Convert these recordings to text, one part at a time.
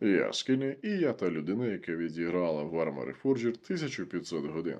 Я Скіні, і я та людина, яка відіграла в Armory Forger 1500 годин.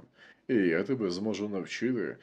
І я тебе зможу навчити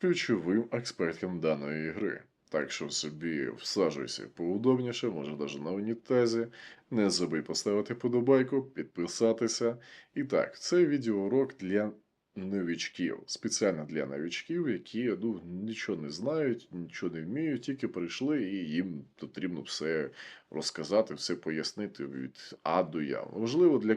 ключовим аспектам даної гри. Так що собі всаджуйся поудобніше, може навіть на унітазі. Не забудь поставити подобайку, підписатися. І так, це відеоурок для новічків. Спеціально для новічків, які ну, нічого не знають, нічого не вміють, тільки прийшли і їм потрібно все розказати, все пояснити від А до Я. Можливо, для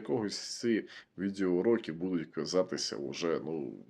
когось ці відеоуроки будуть казатися вже, ну,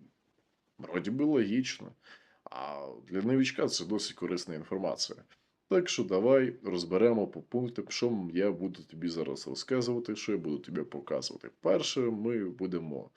вроді би логічно. А для новічка це досить корисна інформація. Так що давай розберемо по пунктам, що я буду тобі зараз розказувати, що я буду тобі показувати. Перше, ми будемо,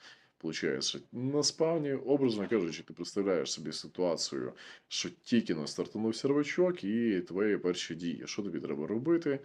виходить, на спавні, образно кажучи, ти представляєш собі ситуацію, що тільки не стартанув сервачок і твої перші дії. Що тобі треба робити,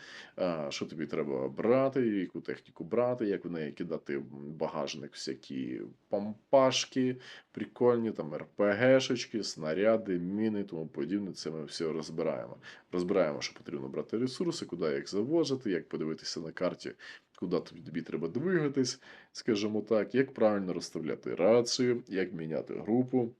що тобі треба брати, яку техніку брати, як в неї кидати багажник всякі пампашки, прикольні там РПГшечки, снаряди, міни, тому подібне. Це ми все розбираємо. Розбираємо, що потрібно брати ресурси, куди їх завозити, як подивитися на карті, куди тобі, треба двигатись, скажімо так, як правильно розставляти рацію, як міняти групу.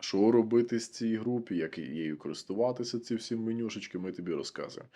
Що робити з цій групі, як її користуватися, ці всі менюшечки, ми тобі розказуємо.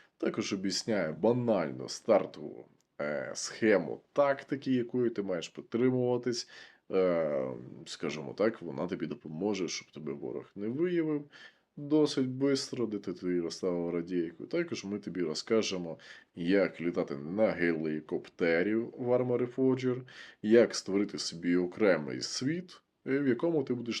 Також об'ясняє банально стартову е, схему тактики, якою ти маєш притримуватись. Е, скажімо так, вона тобі допоможе, щоб тебе ворог не виявив досить швидко, де ти тобі розставив радійку. Також ми тобі розкажемо, як літати на гелікоптері в Armory Forger, як створити собі окремий світ, е, в якому ти будеш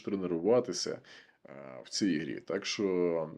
тренуватися е, в цій грі. Так що,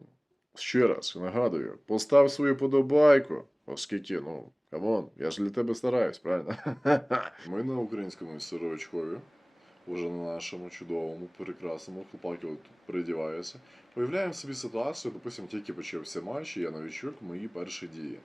ще раз нагадую, постав свою подобайку, оскільки, ну, камон, я ж для тебе стараюсь, правильно? Ми на українському сировичкові. Уже на нашому чудовому, прекрасному хлопаки от придіваються. Уявляємо собі ситуацію, допустимо, тільки почався матч, і я новичок, мої перші дії.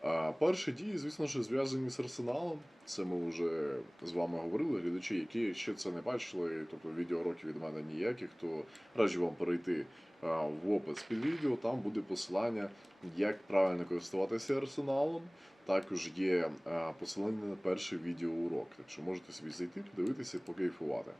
А перші дії, звісно ж, зв'язані з арсеналом. Це ми вже з вами говорили, глядачі, які ще це не бачили, тобто відеоуроків від мене ніяких, то раджу вам перейти в опис під відео, там буде посилання, як правильно користуватися арсеналом. Також є посилання на перший відеоурок, так що можете собі зайти, подивитися і покайфувати.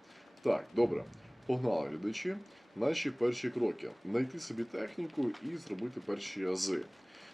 Так, добре, погнали глядачі. Наші перші кроки: знайти собі техніку і зробити перші ази.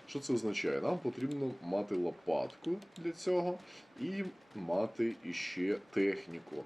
Що це означає? Нам потрібно мати лопатку для цього і мати іще техніку.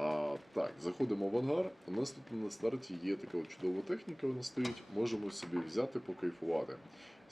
А, так, заходимо в ангар. У нас тут на старті є така чудова техніка, вона стоїть. Можемо собі взяти, покайфувати.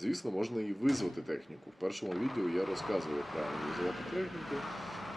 Звісно, можна і визвати техніку. В першому відео я розказую, як правильно визвати техніку,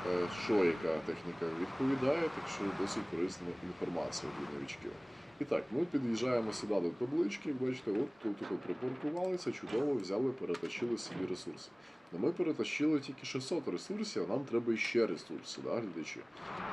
е, що яка техніка відповідає, так що досить корисна інформація для новичків. І так, ми під'їжджаємо сюди до таблички, бачите, от тут припаркувалися, чудово взяли, перетащили собі ресурси. Ну, ми перетащили тільки 600 ресурсів, а нам треба ще ресурси, да, глядачі?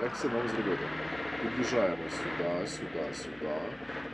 Як це нам зробити? Під'їжджаємо сюди, сюди, сюди.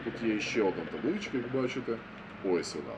Тут є ще одна табличка, як бачите. Ось вона.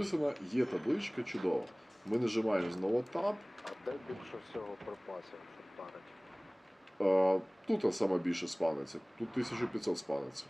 Ось вона, є табличка, чудово. Ми нажимаємо знову Tab. А де більше всього припасів, щоб парить? Е, Тут саме більше спавниться. Тут 1500 спавниться.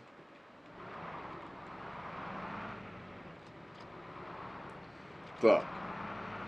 Так.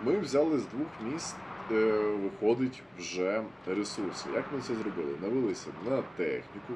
Ми взяли з двох міст, е, виходить вже ресурси. Як ми це зробили? Навелися на техніку,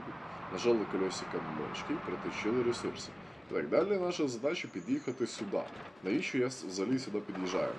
нажали колесиком мишки і притащили ресурси. Так, далі наша задача під'їхати сюди. Навіщо я взагалі сюди під'їжджаю?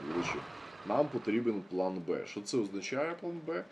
Нам потрібен план Б. Що це означає план Б?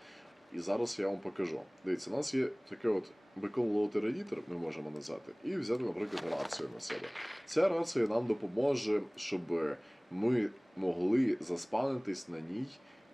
І зараз я вам покажу. Дивіться, у нас є таке от Beacon Loader Editor, ми можемо назвати, і взяти, наприклад, рацію на себе. Ця рація нам допоможе, щоб ми могли заспавнитись на ній.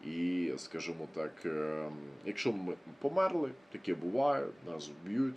І, скажімо так, ем, якщо ми померли, таке буває, нас вб'ють.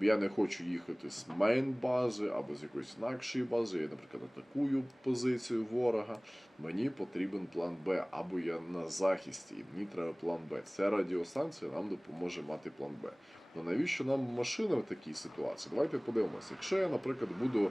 Я не хочу їхати з мейн бази або з якоїсь інакшої бази. Я, наприклад, атакую позицію ворога. Мені потрібен план Б, або я на захисті, і мені треба план Б. Ця радіостанція нам допоможе мати план Б. Ну навіщо нам машина в такій ситуації? Давайте подивимося. Якщо я, наприклад, буду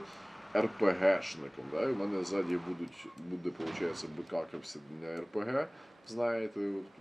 РПГшником, да, в мене ззаді будуть, буде, виходить, БК для РПГ, знаєте,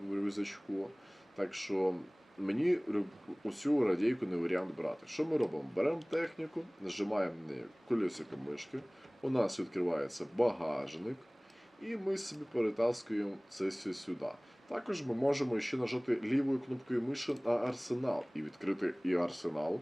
в рюкзачку. Так що мені усю радійку не варіант брати. Що ми робимо? Беремо техніку, нажимаємо на колесико мишки, у нас відкривається багажник, і ми собі перетаскуємо це сюди. Також ми можемо ще нажати лівою кнопкою миші на арсенал і відкрити і арсенал,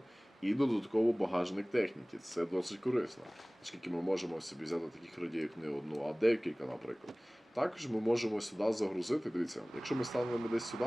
і додатково багажник техніки. Це досить корисно, оскільки ми можемо собі взяти таких радійок не одну, а декілька, наприклад. Також ми можемо сюди загрузити. Дивіться, якщо ми станемо десь сюди,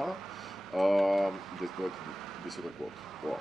а, десь давайте десь отак от. О,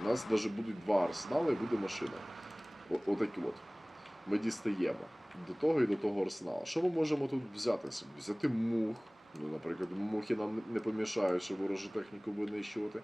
у нас навіть будуть два арсенали і буде машина. О- Отакі от. Ми дістаємо до того і до того арсенала. Що ми можемо тут взяти собі? Взяти мух. Ну, наприклад, мухи нам не помішають, щоб ворожу техніку винищувати.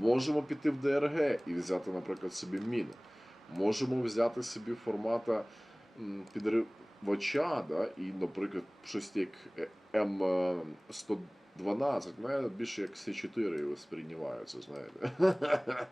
Можемо піти в ДРГ і взяти, наприклад, собі міну. Можемо взяти собі формата підривача, да, і, наприклад, щось як е, М112, ну, більше як С4 сприймаються, знаєте.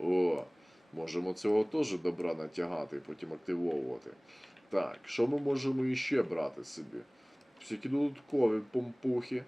О, можемо цього теж добра натягати і потім активовувати. Так, що ми можемо іще брати собі? Всякі додаткові помпухи,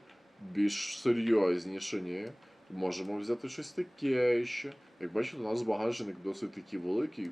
більш серйозніші, ні. Можемо взяти щось таке ще. Як бачите, у нас багажник досить такий великий,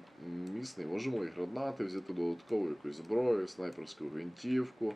міцний. Можемо і гранати взяти додаткову якусь зброю, снайперську гвинтівку.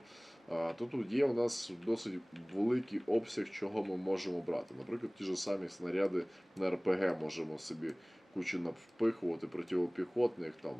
Тут є у нас досить великий обсяг, чого ми можемо брати. Наприклад, ті ж самі снаряди на РПГ можемо собі кучу навпихувати протипіхотних, там,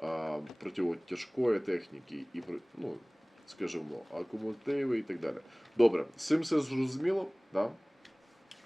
а, протитяжкої техніки і ну, скажімо, акумулятиви і так далі. Добре, цим все зрозуміло, да?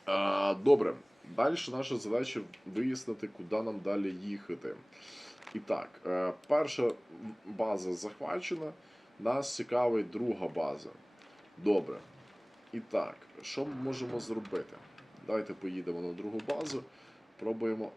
А, добре. Далі наша задача вияснити, куди нам далі їхати. І так, е, перша база захвачена, нас цікавить друга база. Добре. І так, що ми можемо зробити? Давайте поїдемо на другу базу, пробуємо.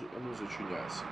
А ну, зачиняйся.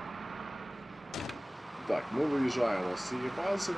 Так, ми виїжджаємо з цієї бази.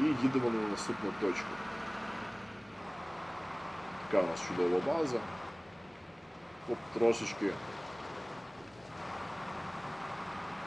І їдемо на наступну точку. Така у нас чудова база. Оп, трошечки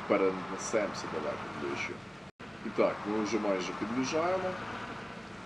перенесемося далеко ближче. І так, ми вже майже під'їжджаємо.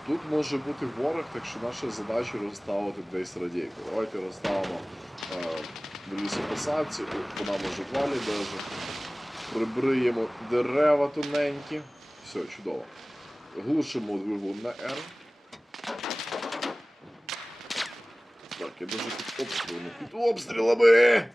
Тут може бути ворог, так що наша задача розставити десь радійку. Давайте розставимо е, лісопосадці, вона може валі даже. Прибриємо дерева тоненькі. Все, чудово. Глушимо двигун на R. Так, я даже під обстрілами. Під обстрілами!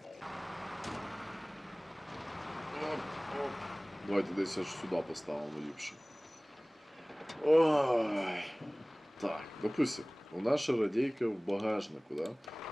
Оп, оп. Давайте десь аж сюди поставимо ліпше. Ой. Так, допустим, у наша радійка в багажнику, да?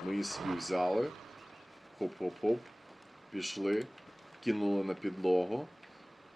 Ми її собі взяли. Хоп-хоп-хоп. Пішли, кинули на підлогу.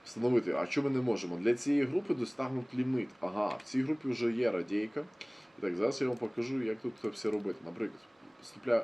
Встановити, а що ми не можемо? Для цієї групи достигнут ліміт. Ага, в цій групі вже є радійка. І так, зараз я вам покажу, як тут це все робити. Наприклад,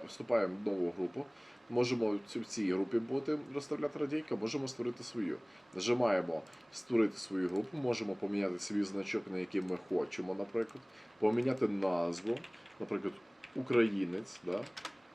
вступаємо в нову групу. Можемо в цій групі бути розставляти радійка, можемо створити свою. Нажимаємо створити свою групу, можемо поміняти свій значок, на який ми хочемо, наприклад, поміняти назву, наприклад, українець, да?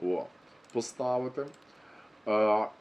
О, поставити.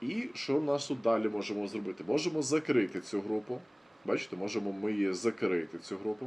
І що в нас тут далі можемо зробити? Можемо закрити цю групу. Бачите, можемо ми її закрити, цю групу.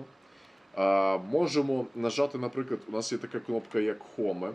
Можемо нажати, наприклад, у нас є така кнопка, як Home,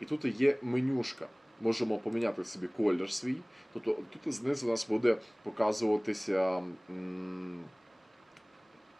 і тут є менюшка. Можемо поміняти собі колір свій. Тобто тут знизу у нас буде показуватися, м,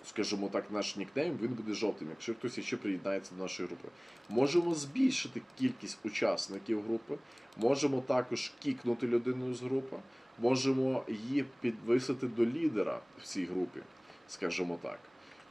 скажімо так, наш нікнейм, він буде жовтим, якщо хтось ще приєднається до нашої групи. Можемо збільшити кількість учасників групи, можемо також кікнути людину з групи, можемо її підвисити до лідера в цій групі, скажімо так.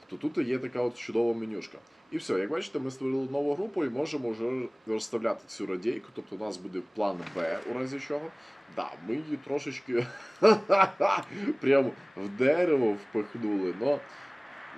Тобто тут є така от чудова менюшка. І все, як бачите, ми створили нову групу і можемо вже розставляти цю радійку. Тобто у нас буде план Б, у разі чого. Да, ми її трошечки прямо в дерево впихнули. Но,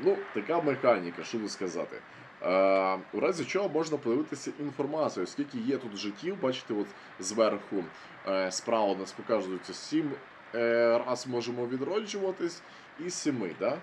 ну, така механіка, що тут сказати. Е, у разі чого можна подивитися інформацію, скільки є тут життів, бачите, от зверху е, справа нас показується 7 е, раз можемо відроджуватись і 7, да?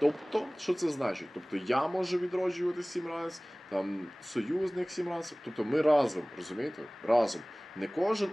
Тобто, що це значить? Тобто я можу відроджувати 7 разів, там союзник 7 разів. Тобто ми разом, розумієте? Разом. Не кожен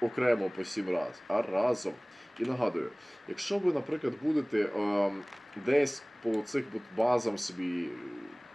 окремо по 7 разів, а разом. І нагадую, якщо ви, наприклад, будете ем, десь по цих базам собі, е,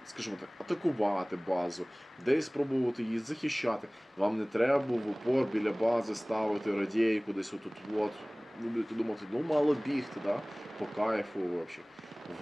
скажімо так, атакувати базу, десь спробувати її захищати, вам не треба в упор біля бази ставити радійку, десь отут от. ви будете думати, ну мало бігти, да? по кайфу взагалі.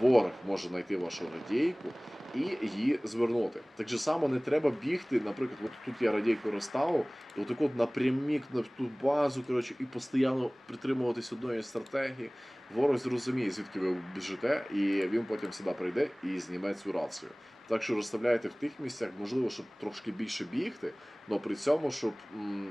Ворог може знайти вашу радійку і її звернути. Так же само не треба бігти, наприклад, от тут я радійку розставив, і отак от напрямік на ту базу, коротше, і постійно притримуватись одної стратегії. Ворог зрозуміє, звідки ви біжите, і він потім сюди прийде і зніме цю рацію. Так що розставляйте в тих місцях, можливо, щоб трошки більше бігти, але при цьому, щоб,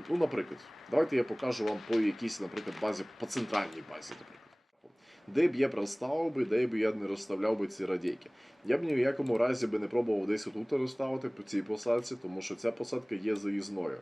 ну, наприклад, давайте я покажу вам по якійсь, наприклад, базі, по центральній базі, наприклад. Де б я розставив би, де б я не розставляв би ці радійки. Я б ні в якому разі би не пробував десь отут розставити по цій посадці, тому що ця посадка є заїзною.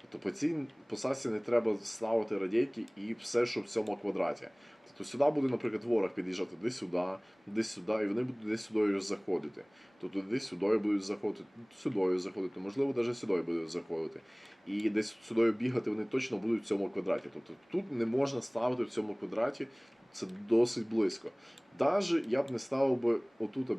Тобто по цій посадці не треба ставити радійки і все, що в цьому квадраті. Тобто сюди буде, наприклад, ворог під'їжджати десь сюди, десь сюди, і вони будуть десь сюди заходити. Тобто десь сюди будуть заходити, сюди заходити, можливо, навіть сюди будуть заходити. І десь сюди бігати вони точно будуть в цьому квадраті. Тобто тут не можна ставити в цьому квадраті, це досить близько. Даже я б не ставив би отут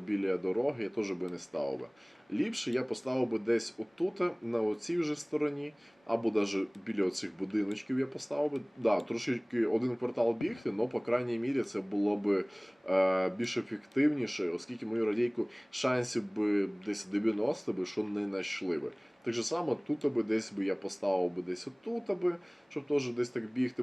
біля дороги, я теж би не ставив би. Ліпше я поставив би десь отут, на оцій вже стороні, або навіть біля оцих будиночків я поставив би. Да, трошки один квартал бігти, але по крайній мірі це було б е, більш ефективніше, оскільки мою радійку шансів би десь 90 би, що не знайшли би. Так же само тут би десь би я поставив би десь отут, аби, щоб теж десь так бігти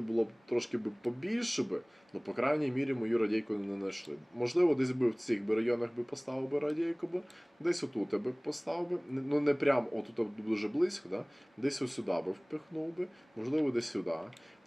було б трошки би побільше би. Ну, по крайній мірі, мою радійку не знайшли. Можливо, десь би в цих би районах би поставив би радійку би, десь отут би поставив би. Ну не прям отут дуже близько, да? десь ось сюди би впихнув би, можливо, десь сюди.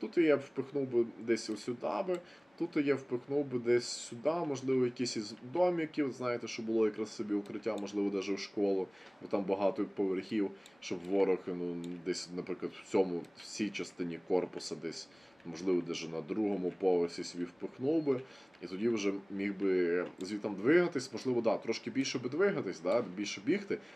Тут я б впихнув би десь сюди би. Тут я впихнув би десь сюди, можливо, якісь із домиків, знаєте, що було якраз собі укриття, можливо, навіть в школу, бо там багато поверхів, щоб ворог ну, десь, наприклад, в цьому, в цій частині корпуса десь можливо, навіть на другому поверсі собі впихнув би, і тоді вже міг би звітом двигатись, можливо, да, трошки більше би двигатись, да, більше бігти,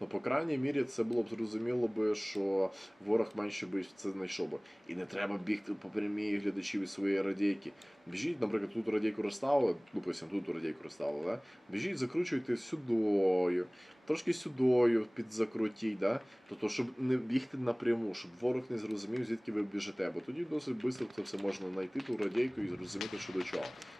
але по крайній мірі це було б зрозуміло би, що ворог менше би це знайшов би. І не треба бігти по прямій глядачі від своєї радійки. Біжіть, наприклад, тут радійку розставили, допустим, тут радійку розставили, да? біжіть, закручуйте сюдою, трошки сюдою підзакрутіть, да? тобто, щоб не бігти напряму, щоб ворог не зрозумів, звідки ви біжите, бо тоді досить швидко це все можна знайти ту радійку і зрозуміти, що до чого.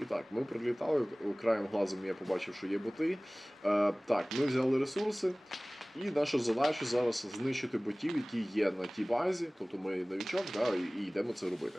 І так, ми прилітали, краєм глазом я побачив, що є боти. Е, так, ми взяли ресурси. І наша задача зараз знищити ботів, які є на тій базі, тобто ми новічок, да, і, йдемо це робити.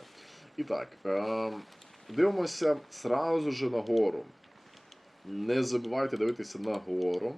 І так, е, дивимося сразу же нагору. Не забувайте дивитися нагору.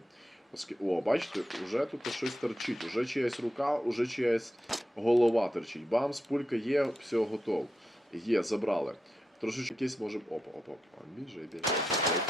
О, бачите, вже тут щось торчить, уже чиясь рука, уже чиясь голова торчить. Бамс, пулька є, все готово. Є, забрали. Трошечки якийсь може. Опа, опа, опа. Біжи, біжи. Сюди,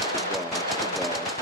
сюди.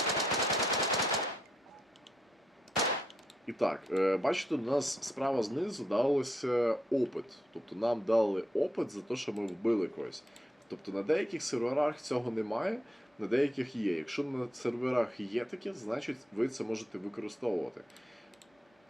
І так, е, бачите, у нас справа знизу далося опит. Тобто нам дали опит за те, що ми вбили когось. Тобто на деяких серверах цього немає, на деяких є. Якщо на серверах є таке, значить ви це можете використовувати.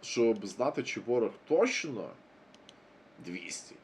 Щоб знати, чи ворог точно 200,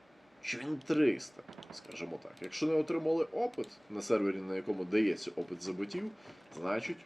чи він 300, скажімо так. Якщо не отримали опит на сервері, на якому дається опит за ботів, значить,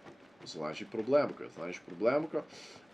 значить проблемка. Значить проблемка.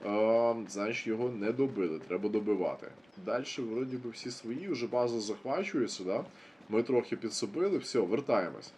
Е, значить його не добили, треба добивати. Далі, вроді би, всі свої, вже база захвачується, да? Ми трохи підсобили, все, вертаємось.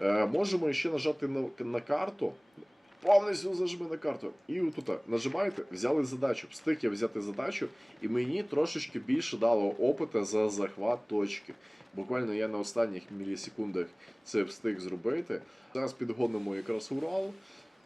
Е, можемо ще нажати на, на карту. Повністю зажми на карту. І отут нажимаєте, взяли задачу. Встиг я взяти задачу, і мені трошечки більше дало опита за захват точки. Буквально я на останніх мілісекундах це встиг зробити. Зараз підгонимо якраз Урал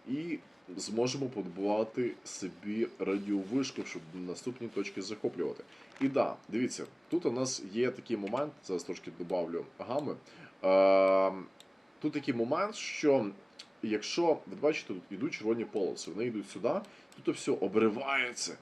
і зможемо побудувати собі радіовишку, щоб наступні точки захоплювати. І да, дивіться, тут у нас є такий момент, зараз трошки добавлю гами. Е, тут такий момент, що якщо ви бачите, тут йдуть червоні полоси, вони йдуть сюди, тут все обривається.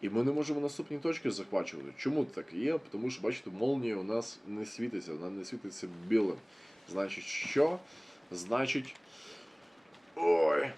І ми не можемо наступні точки захвачувати. Чому так є? Тому що, бачите, молнія у нас не світиться, вона не світиться білим. Значить, що? Значить. Ой.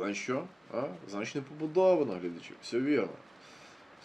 Значить що? А? Значить не побудовано, глядачі. Все вірно.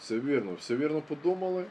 Все вірно, все вірно подумали.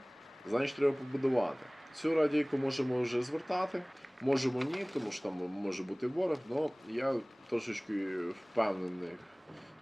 Значить, треба побудувати. Цю радійку можемо вже звертати, можемо ні, тому що там може бути ворог, але я трошечки впевнений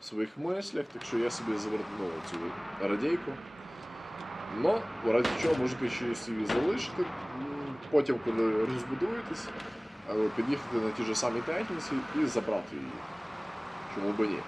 в своїх мислях, так що я собі завернув цю радійку. Но в разі чого можете ще собі залишити. Потім, коли розбудуєтесь, під'їхати на ті ж самі техніці і забрати її. Чому би ні?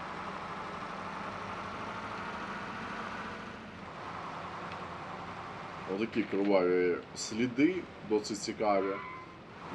Отакі криваві сліди, досить цікаві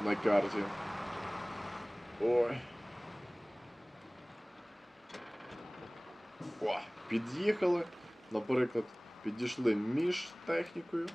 на карті. Ой. О, під'їхали, наприклад, підійшли між технікою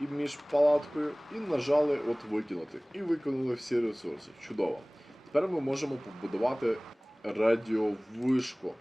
і між палаткою і нажали от викинути. І виконали всі ресурси. Чудово. Тепер ми можемо побудувати радіовишку.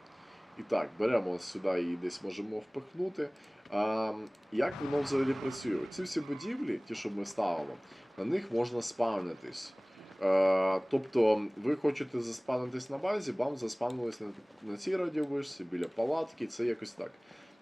І так, беремо сюди її десь можемо впихнути. А, як воно взагалі працює? Ці всі будівлі, ті, що ми ставимо, на них можна спавнитись. Е, тобто, ви хочете заспавнитись на базі, вам заспавнились на, на цій радіовишці, біля палатки, це якось так.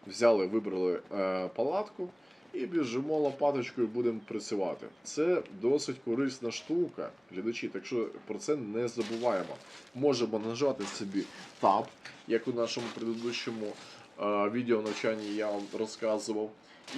Взяли, вибрали е, палатку і біжимо лопаточкою будемо працювати. Це досить корисна штука, глядачі, так що про це не забуваємо. Можемо нажати собі Tab, як у нашому предыдущому е, відео навчанні я вам розказував.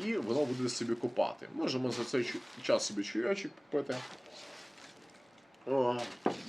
І воно буде собі копати. Можемо за цей час собі чайочок попити. О,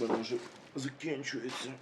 мене вже закінчується.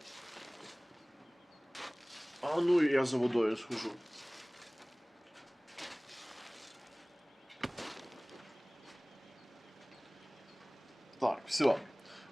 А ну я за водою схожу. Так, все.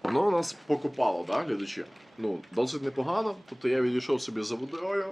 Воно у нас покопало, да, глядачі? Ну, досить непогано. Тобто я відійшов собі за водою,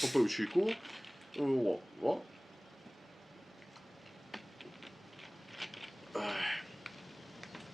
попив чайку. О, о.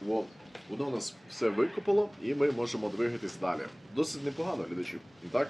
Во, воно у нас все викопало, і ми можемо двигатись далі. Досить непогано, глядачі. Так?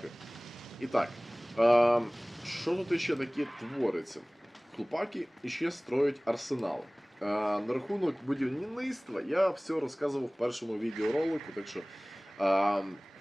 І так. Е, що тут ще таке твориться? Хлопаки іще строять арсенал. На рахунок будівництва я все розказував в першому відеоролику, так що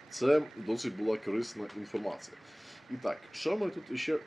це досить була корисна інформація. І так, що ми тут ще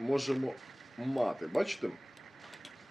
можемо мати? Бачите?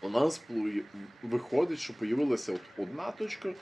У нас виходить, що появилася одна точка,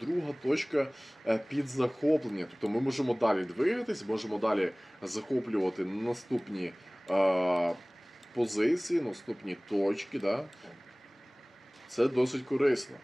друга точка е, під захоплення. Тобто ми можемо далі двигатись, можемо далі захоплювати наступні позиції, наступні точки. Це досить корисно.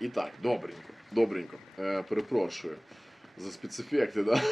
І так, добренько, добренько. Е, перепрошую за спецефекти, да?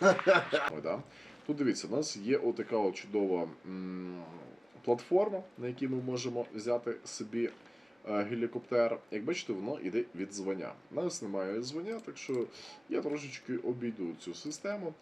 Ой, да? Тут дивіться, у нас є отака от чудова м, платформа, на якій ми можемо взяти собі е, гелікоптер. Як бачите, воно йде від звання. У нас немає звання, так що я трошечки обійду цю систему.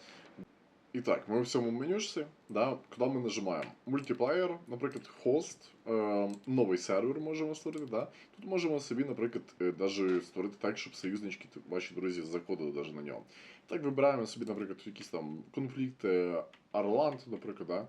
І так, ми в цьому менюшці, да, куди ми нажимаємо мультиплеєр, наприклад, хост, е, новий сервер можемо створити. Да. Тут можемо собі, наприклад, е, даже створити так, щоб союзнички, ваші друзі, заходили даже на нього. Так, вибираємо собі, наприклад, якийсь там конфлікт е, Арланд, наприклад. Да.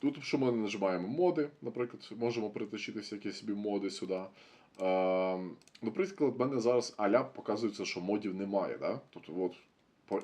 Тут, що ми нажимаємо моди, наприклад, можемо притащити якісь собі моди сюди. Е, наприклад, в мене зараз аля показується, що модів немає. Да? Тобто, от,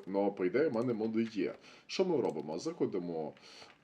ну, по ідеї, в мене моди є. Що ми робимо? Заходимо,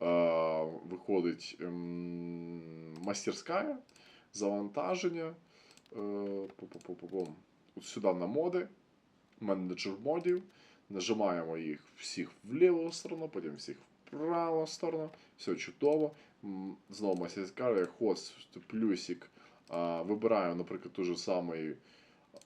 е, виходить ем, мастерська, завантаження. Е. От сюди на моди, менеджер модів. Нажимаємо їх всіх в ліву сторону, потім всіх в праву сторону. Все чудово. Знову мастерська, хост, плюсик. А, Вибираємо, наприклад, той же самий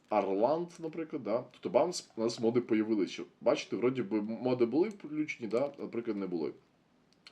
Арланд, наприклад, да? Тобто бамс, у нас моди появилися. Бачите, вроді би моди були включені, да? наприклад, не були.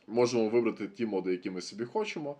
Можемо вибрати ті моди, які ми собі хочемо.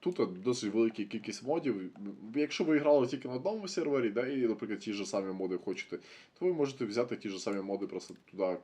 Тут досить велика кількість модів. Якщо ви грали тільки на одному сервері, да, і, наприклад, ті ж самі моди хочете, то ви можете взяти ті ж самі моди, просто туди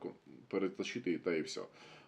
перетащити та і все.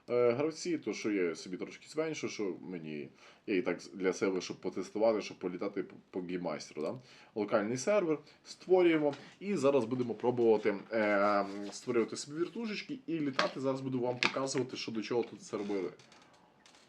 Е, Гравці, то що я собі трошки зменшу, що мені я і так для себе, щоб потестувати, щоб політати по, геймайстеру. Да? Локальний сервер створюємо і зараз будемо пробувати е, створювати собі віртушечки і літати. Зараз буду вам показувати, що до чого тут це робили.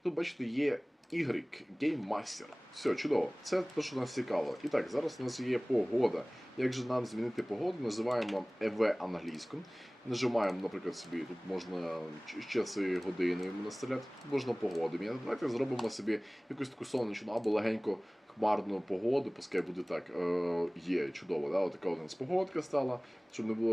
Тут, бачите, є Y, Master. Все, чудово. Це те, що нас цікаво. І так, зараз у нас є погода. Як же нам змінити погоду? Називаємо EV англійською. Нажимаємо, наприклад, собі, тут можна ч- часи години йому наставляти, тут можна погоду. Давайте зробимо собі якусь таку сонячну або легенько хмарну погоду, пускай буде так. Е, є чудово, да? Отака у нас погодка стала, щоб не було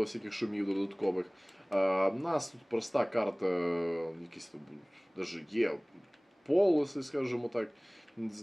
всяких шумів додаткових. Е, у нас тут проста карта, е, якісь даже є полоси, скажімо так,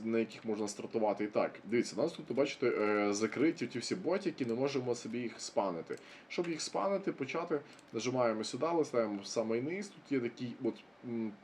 на яких можна стартувати. І так, дивіться, у нас тут, бачите, е, закриті ті всі ботики, не можемо собі їх спанити. Щоб їх спанити, почати, нажимаємо сюди, листаємо в самий низ. Тут є такий от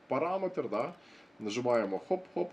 параметр, да? нажимаємо хоп-хоп,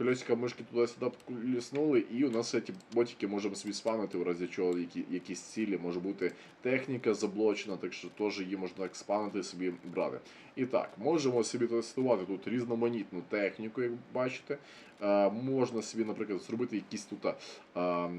колесико мишки туди-сюди ліснули, і у нас ці ботики можемо собі спанити, в разі чого які, якісь цілі, може бути техніка заблочена, так що теж її можна так і собі брати. І так, можемо собі тестувати тут різноманітну техніку, як бачите. Е, можна собі, наприклад, зробити якісь тут е,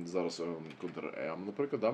зараз е, Ctrl-M, наприклад, да?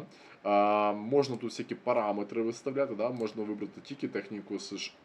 е, можна тут всякі параметри виставляти, да? можна вибрати тільки техніку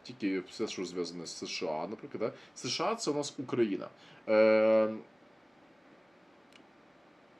тільки все, що зв'язане з США, наприклад. Да? США це у нас Україна.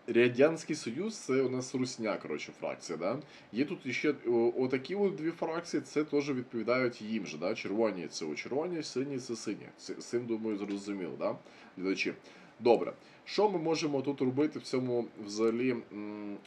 Радянський Союз це у нас русня, коротше, фракція. Да? Є тут ще отакі от дві фракції, це теж відповідають їм же. Да? Червоні це у червоні, сині це сині. Цим, думаю, зрозуміло, да? глядачі. Добре. Що ми можемо тут робити в цьому взагалі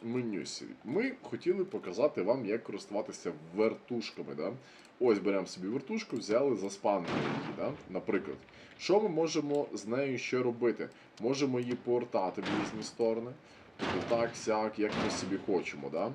менюсі? Ми хотіли показати вам, як користуватися вертушками. Да? Ось беремо собі вертушку, взяли за її, да? наприклад. Що ми можемо з нею ще робити? Можемо її повертати в різні сторони. Тобто так, сяк, як ми собі хочемо. Да?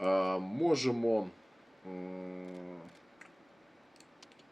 Е, можемо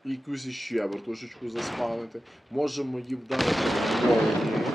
якусь іще вертушечку заспавнити. Можемо її вдарити в молнію,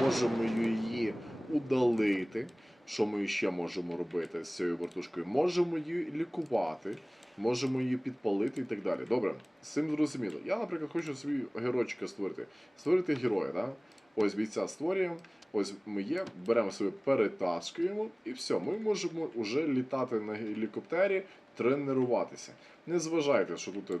можемо її удалити. Що ми ще можемо робити з цією вертушкою? Можемо її лікувати, можемо її підпалити і так далі. Добре, з цим зрозуміло. Я, наприклад, хочу собі геройчика створити. Створити героя, да? Ось бійця створюємо. Ось ми є, беремо собі, перетаскуємо, і все, ми можемо вже літати на гелікоптері, тренуватися. Не зважайте, що тут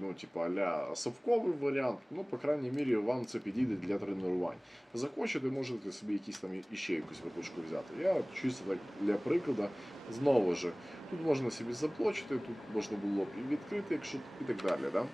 ну, типу, аля совковий варіант, ну, по крайній мірі, вам це підійде для тренувань. Захочете, можете собі якісь там іще якусь випушку взяти. Я чисто так для прикладу, знову ж, тут можна собі заплочити, тут можна було б і відкрити, якщо і так далі. Да?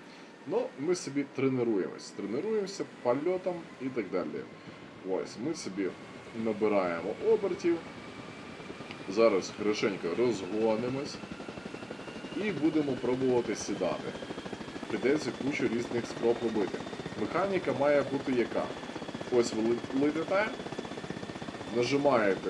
Ну, ми собі тренуємось, тренуємося польотом і так далі. Ось, ми собі набираємо обертів. Зараз хорошенько розгонимось і будемо пробувати сідати. Придеться кучу різних спроб робити. Механіка має бути яка? Ось ви летите, нажимаєте,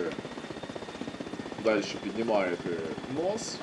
далі піднімаєте нос,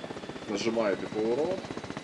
нажимаєте поворот,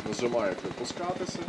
нажимаєте опускатися,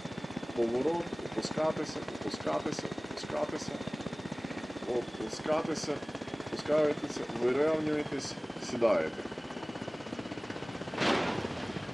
поворот, опускатися, опускатися, опускатися, опускатися, опускаєтеся, вирівнюєтесь, сідаєте.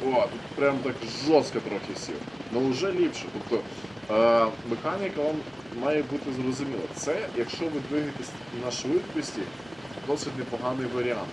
О, тут прям так жорстко трохи сів. Ну вже ліпше. Тобто е, механіка вам має бути зрозуміла. Це, якщо ви двигаєтесь на швидкості, досить непоганий варіант.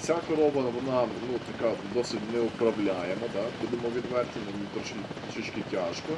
Ця корова, вона ну, така досить неуправляєма, да? будемо відверті, на трішки тяжко,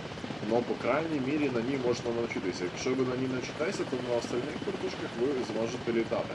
але по крайній мірі на ній можна навчитися. Якщо ви на ній навчитеся, то на остальних картушках ви зможете літати.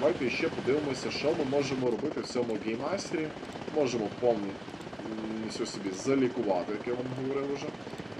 Давайте ще подивимося, що ми можемо робити в цьому геймастері. Можемо повні м, все собі залікувати, як я вам говорив вже.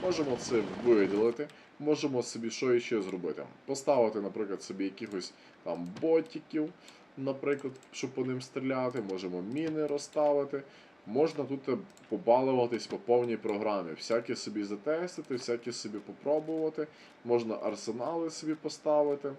Можемо це видалити. Можемо собі що ще зробити. Поставити, наприклад, собі якихось там ботиків, наприклад, щоб по ним стріляти. Можемо міни розставити. Можна тут побалуватись по повній програмі. Всякі собі затестити, всякі собі попробувати. Можна арсенали собі поставити.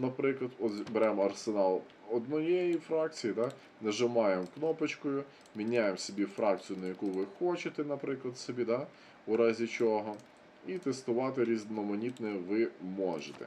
Наприклад, ось беремо арсенал однієї фракції, да? нажимаємо кнопочкою, міняємо собі фракцію, на яку ви хочете, наприклад, собі, да? у разі чого. І тестувати різноманітне ви можете.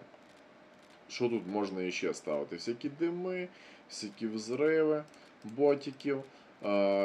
Що тут можна іще ставити? Всякі дими, всякі взриви, ботиків,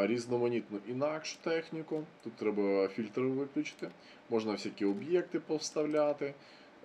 різноманітну інакшу техніку. Тут треба фільтри виключити. Можна всякі об'єкти повставляти.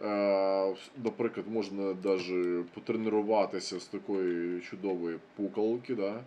Е, Наприклад, можна навіть потренуватися з такої чудової пукалки, да?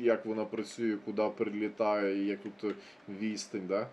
Як вона працює, куди прилітає, як тут відстань. Да?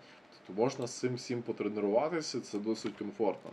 Тобто можна з цим всім потренуватися, це досить комфортно.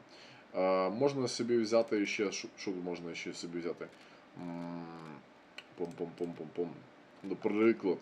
Е, Можна собі взяти ще, що, можна ще собі взяти? Пом-пом-пом-пом-пом. Наприклад,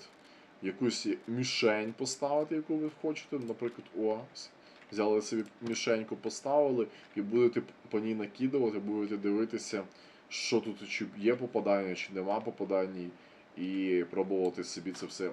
якусь мішень поставити, яку ви хочете. Наприклад, о, с- взяли собі мішеньку, поставили і будете по ній накидувати, будете дивитися, що тут чи є попадання, чи нема попадань, і пробувати собі це все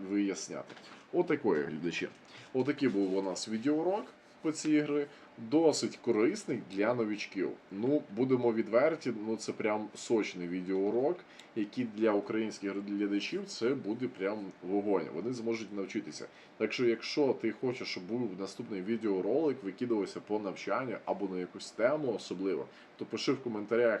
виясняти. Отакої глядачі. Отакий був у нас відеоурок по цій гри. досить корисний для новічків. Ну, будемо відверті, ну це прям сочний відеоурок, який для українських глядачів це буде прям вогонь. Вони зможуть навчитися. Так що, якщо ти хочеш, щоб був наступний відеоролик, викидувався по навчанню або на якусь тему особливо, то пиши в коментарях,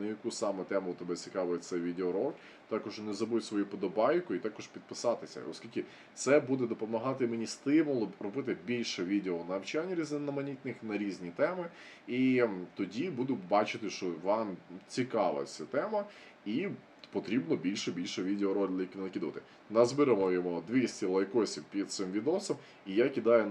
на яку саме тему тебе цікавить цей відеоурок. Також не забудь свою подобайку і також підписатися, оскільки це буде допомагати мені стимулу робити більше відео навчань різноманітних на різні теми. І ем, тоді буду бачити, що вам цікава ця тема, і потрібно більше більше відеороликів накидати. Назберемо йому 200 лайкосів під цим відосом, і я кидаю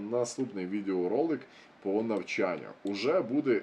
наступний відеоролик по навчанню. Уже буде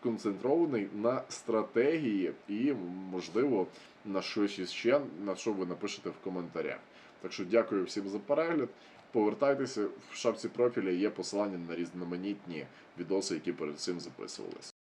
сконцентрований на стратегії і, можливо, на щось іще, на що ви напишете в коментарях. Так що дякую всім за перегляд. Повертайтеся в шапці профіля, є посилання на різноманітні відоси, які перед цим записувались.